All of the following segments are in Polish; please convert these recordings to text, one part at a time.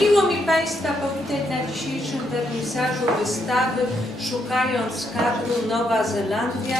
Miło mi Państwa powitać na dzisiejszym wernisażu wystawy Szukając kadru Nowa Zelandia.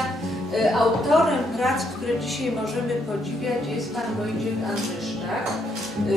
E, Autorem prac, które dzisiaj możemy podziwiać jest Pan Wojciech Andryszczak, e,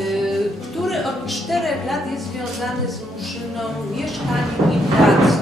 który od czterech lat jest związany z Muszyną mieszkaniem i pracą.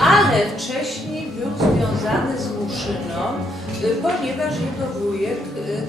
Ale wcześniej był związany z Muszyną, e, ponieważ jego wujek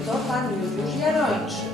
to Pan Juliusz Jarończyk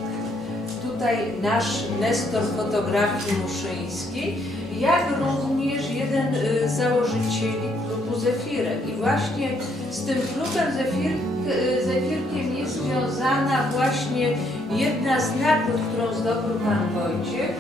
tutaj nasz nestor fotografii muszyńskiej, jak również jeden y, z założycieli klubu Zefirek. I właśnie z tym klubem Zefir, y, Zefirkiem jest związana właśnie jedna z nagród, którą zdobył Pan Wojciech.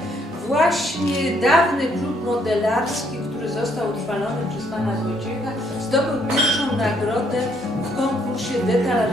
Właśnie dawny klub modelarski, który został utrwalony przez Pana Wojciecha, zdobył pierwszą nagrodę w konkursie Detal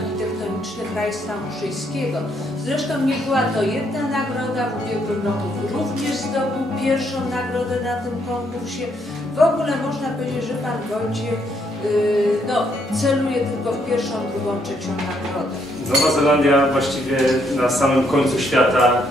Krajstwa Muszyńskiego. Zresztą nie była to jedna nagroda, w ubiegłym roku również zdobył pierwszą nagrodę na tym konkursie. W ogóle można powiedzieć, że Pan Wojciech yy, no, celuje tylko w pierwszą, drugą, trzecią nagrodę. Nowa Zelandia właściwie na samym końcu świata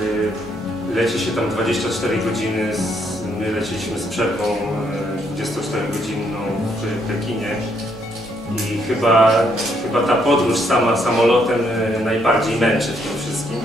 y, leci się tam 24 godziny. My leciliśmy z przerwą y, 24-godzinną w Pekinie. I chyba, chyba ta podróż sama samolotem y, najbardziej męczy w tym wszystkim.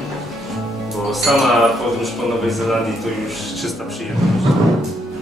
Bo sama podróż po Nowej Zelandii to już czysta przyjemność.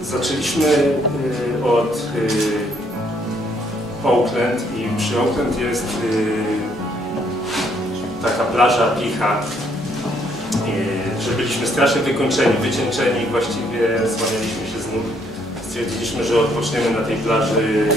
Zaczęliśmy y, od y, Auckland i przy Auckland jest y, taka plaża Picha, y, że byliśmy strasznie wykończeni, wycieńczeni, właściwie złanialiśmy się z. Stwierdziliśmy, że odpoczniemy na tej plaży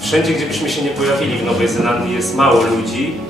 Wszędzie, gdzie byśmy się nie pojawili w Nowej Zelandii jest mało ludzi.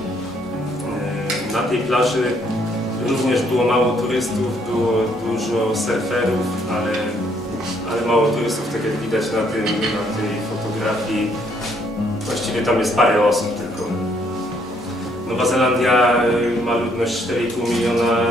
Y, Na tej plaży również było mało turystów, było dużo surferów, ale, ale mało turystów, tak jak widać na, tym, na tej fotografii. Właściwie tam jest parę osób tylko. Nowa Zelandia y, ma ludność 4,5 miliona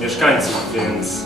mieszkańców, więc,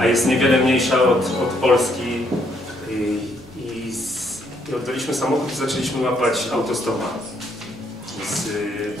a jest niewiele mniejsza od, od Polski. Oddaliśmy samochód i zaczęliśmy łapać autostopa. Z, y,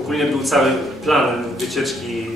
ogólnie był cały plan wycieczki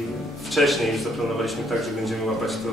wcześniej, zaplanowaliśmy tak, że będziemy łapać to,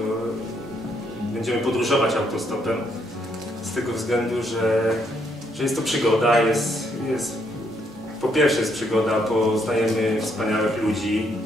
będziemy podróżować autostopem. Z tego względu, że, że jest to przygoda, jest, jest po pierwsze jest przygoda, poznajemy wspaniałych ludzi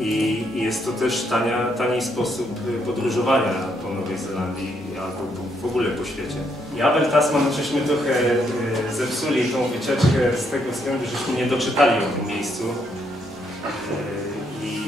i jest to też tania, tani sposób podróżowania po Nowej Zelandii albo w ogóle po świecie. I Abel Tasman żeśmy trochę e, zepsuli tą wycieczkę z tego względu, żeśmy nie doczytali o tym miejscu e, i,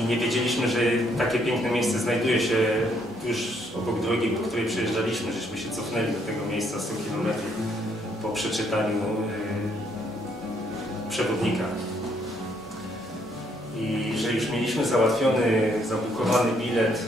i nie wiedzieliśmy, że takie piękne miejsce znajduje się tuż obok drogi, po której przejeżdżaliśmy, żeśmy się cofnęli do tego miejsca 100 km po przeczytaniu przewodnika. I że już mieliśmy załatwiony, zabukowany bilet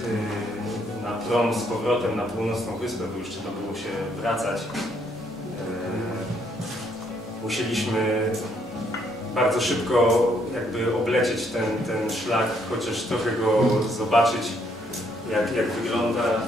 e, na prom z powrotem na północną wyspę, bo już trzeba było się wracać. E, Musieliśmy bardzo szybko jakby oblecieć ten, ten szlak, chociaż trochę go zobaczyć, jak, jak wygląda. E,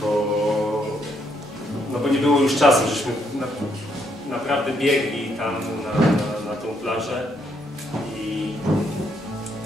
Bo, no bo nie było już czasu, żeśmy na, naprawdę biegli tam na, na, na tą plażę i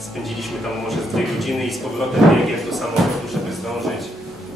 spędziliśmy tam może z dwie godziny i z powrotem biegiem do samochodu, żeby zdążyć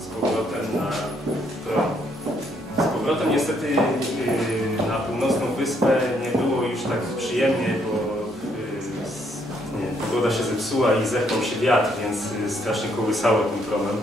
z powrotem na prom. Z powrotem niestety yy, na północną wyspę nie było już tak przyjemnie, bo s- nie, pogoda się zepsuła i zerwał się wiatr, więc yy, strasznie kołysało tym promem.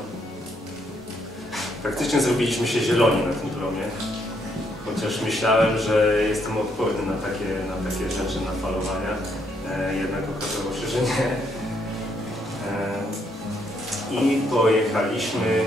Praktycznie zrobiliśmy się zieloni na tym promie. Chociaż myślałem, że jestem odporny na takie, na takie rzeczy, na falowania. E, jednak okazało się, że nie. E, I pojechaliśmy,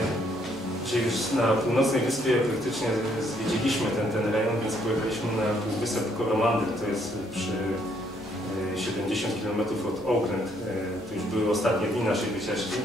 czyli już na północnej wyspie praktycznie zwiedziliśmy ten, ten rejon, więc pojechaliśmy na półwysep Koromandy, to jest przy e, 70 km od Auckland. E, To już były ostatnie dni naszej wycieczki.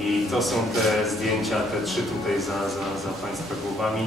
I to są te zdjęcia, te trzy tutaj za, za, za Państwa głowami.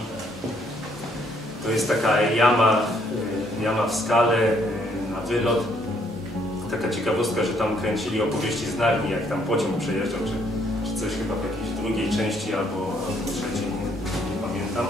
To jest taka jama, y, jama w skale y, na wylot. Taka ciekawostka, że tam kręcili opowieści z Narni, jak tam pociąg przejeżdżał, czy, czy coś chyba w jakiejś drugiej części albo, albo trzeciej, nie, pamiętam.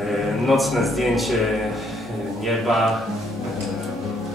E, Nocne zdjęcie nieba,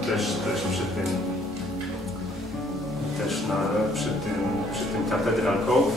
też, też przy tym też na, przy tym, przy tym Cathedral Cove.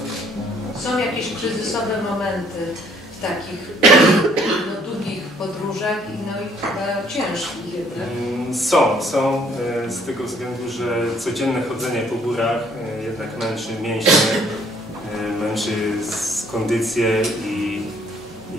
Są jakieś kryzysowe momenty takich no, długich podróżach i no i chyba ciężkich jednak. Mm, Są, są e, z tego względu, że codzienne chodzenie po górach e, jednak męczy mięśnie, e, męczy kondycję i,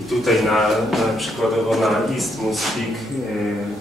i tutaj na, na przykładowo na Isthmus Peak,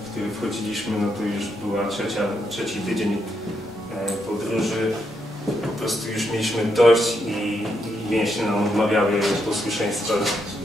w który wchodziliśmy, no to już była trzecia, trzeci tydzień podróży. Po prostu już mieliśmy dość i, i mięśnie nam odmawiały posłuszeństwa.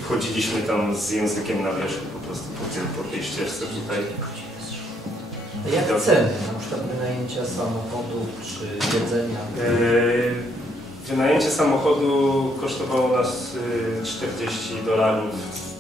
Wchodziliśmy tam z językiem na wierzchu po prostu po, tym, po tej ścieżce tutaj. Jak ceny, na przykład wynajęcia samochodu czy jedzenia? Yy, Wynajęcie samochodu kosztowało nas yy, 40 dolarów,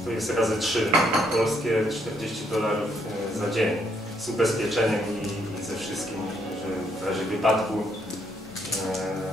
to jest razy 3 polskie, 40 dolarów yy, za dzień z ubezpieczeniem i, i ze wszystkim, że w razie wypadku yy,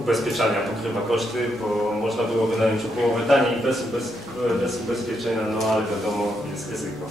ubezpieczania pokrywa koszty, bo można było wynająć o połowę taniej bez, bez, bez ubezpieczenia, no ale wiadomo, jest ryzyko.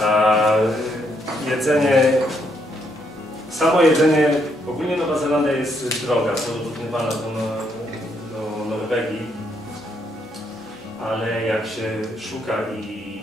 A jedzenie Samo jedzenie, ogólnie Nowa Zelandia jest droga, porównywana do, no- do Norwegii, ale jak się szuka i, i,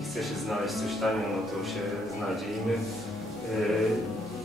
i chce się znaleźć coś tanio, no to się znajdzie. I my, y,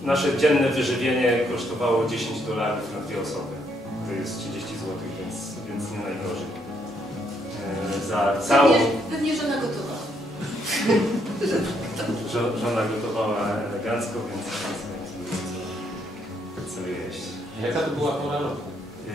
nasze dzienne wyżywienie kosztowało 10 dolarów na dwie osoby. To jest 30 zł, więc, więc nie najgorzej. Y, za całą... Pewnie, pewnie żona gotowała. Żo- Żona gotowała elegancko, więc więc było co, jeść. Jaka to była pora roku?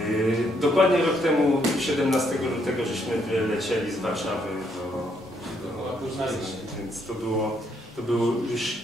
Yy, dokładnie rok temu, 17 lutego, żeśmy wylecieli z Warszawy do, poznaliście. więc to było, to było już,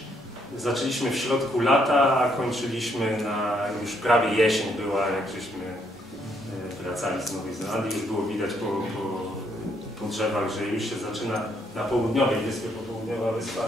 zaczęliśmy w środku lata, a kończyliśmy na, już prawie jesień była, jak żeśmy yy, wracali z Nowej Zelandii, już było widać po, po, po drzewach, że już się zaczyna na południowej wyspie, bo południowa wyspa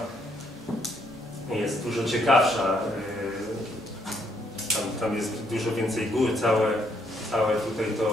jest dużo ciekawsza. Yy, Tam, tam jest dużo więcej gór, całe, całe tutaj to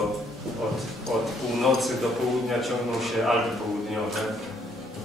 od, od północy do południa ciągną się Alpy południowe,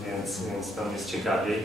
więc, więc tam jest ciekawiej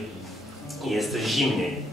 i jest też zimniej.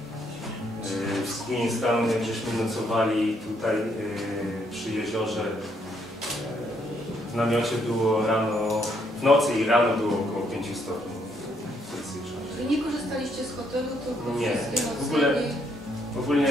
W Queenstown, jak żeśmy nocowali tutaj yy, przy jeziorze, yy, w namiocie było rano, w nocy i rano było około 5 stopni. Czyli nie korzystaliście z hotelu, tylko Nie, wszystkie w ogóle-. Ogólnie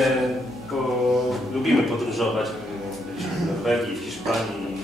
bo lubimy podróżować. Byliśmy w Norwegii, w Hiszpanii,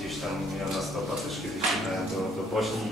gdzieś tam ja na stopa też kiedyś jechałem do, do Bośni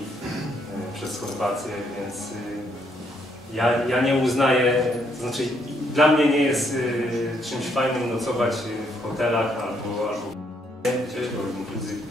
przez Chorwację, więc y, ja, ja nie uznaję, to znaczy dla mnie nie jest y, czymś fajnym nocować y, w hotelach albo, albo w gdzieś, bo inclusive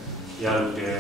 ja lubię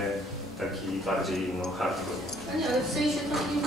taki bardziej no, hardcore. A nie, ale w sensie takim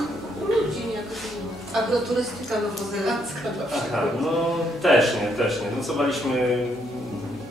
ludzi jakoś nie Agroturystyka nowozelandzka Aha, no też nie, też nie. Nocowaliśmy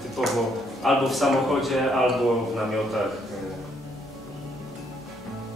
typowo albo w samochodzie, albo w namiotach e,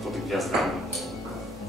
pod gwiazdami.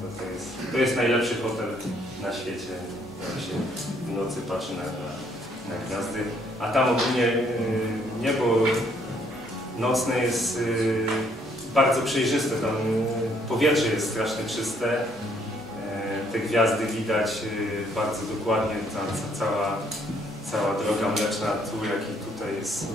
To, to, jest, to jest najlepszy hotel na świecie, jak się w nocy patrzy na, na, na gwiazdy. A tam ogólnie e, niebo nocne jest e, bardzo przejrzyste, tam e, powietrze jest strasznie czyste. Te gwiazdy widać bardzo dokładnie, ta, ta cała, cała droga mleczna tu, jak i tutaj jest.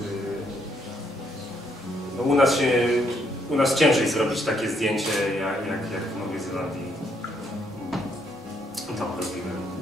No u nas się, u nas ciężej zrobić takie zdjęcie, jak, jak, jak w Nowej Zelandii mm, tam robiłem.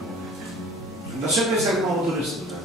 Dlaczego jest tak mało turystów? Tak.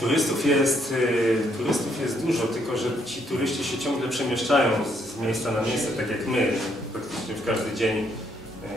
Turystów jest, y, turystów jest dużo, tylko że ci turyści się ciągle przemieszczają z, z miejsca na miejsce, tak jak my. Praktycznie w każdy dzień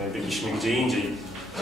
y, byliśmy gdzie indziej.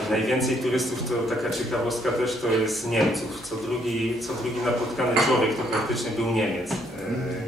Najwięcej turystów to taka ciekawostka też to jest Niemców. Co drugi, co drugi napotkany człowiek to praktycznie był Niemiec. Y,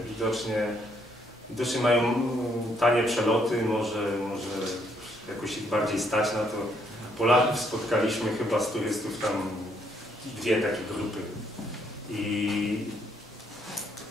Widocznie, widocznie mają mm, tanie przeloty, może, może jakoś ich bardziej stać na to. Polaków spotkaliśmy chyba z turystów tam dwie takie grupy i,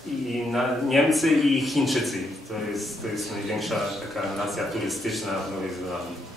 i na, Niemcy i Chińczycy. To jest, to jest największa taka nacja turystyczna w Nowej Zelandii.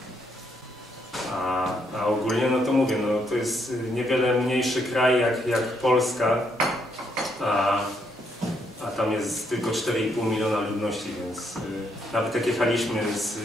A, a ogólnie, no to mówię, no to jest niewiele mniejszy kraj jak, jak Polska, a, a tam jest tylko 4,5 miliona ludności, więc y, nawet jak jechaliśmy z y,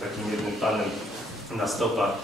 takim jednym panem na stopa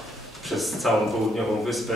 przez całą południową wyspę.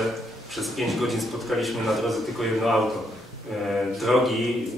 Przez 5 godzin spotkaliśmy na drodze tylko jedno auto. E, Drogi,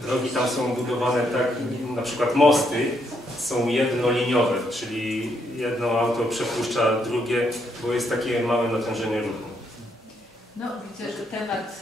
e, drogi tam są budowane tak, na przykład mosty są jednoliniowe, czyli jedno auto przepuszcza drugie, bo jest takie małe natężenie ruchu. Widzę, że temat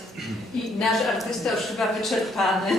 i nasz artysta już chyba wyczerpany.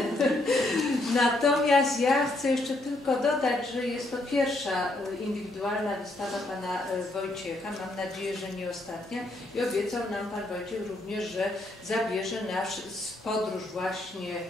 Natomiast ja chcę jeszcze tylko dodać, że jest to pierwsza e, indywidualna wystawa pana e, Wojciecha. Mam nadzieję, że nie ostatnia. I obiecał nam pan Wojciech również, że zabierze nas w podróż właśnie e,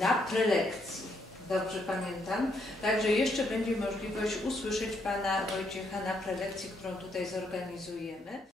na prelekcji. Dobrze pamiętam. Także jeszcze będzie możliwość usłyszeć pana Wojciecha na prelekcji, którą tutaj zorganizujemy.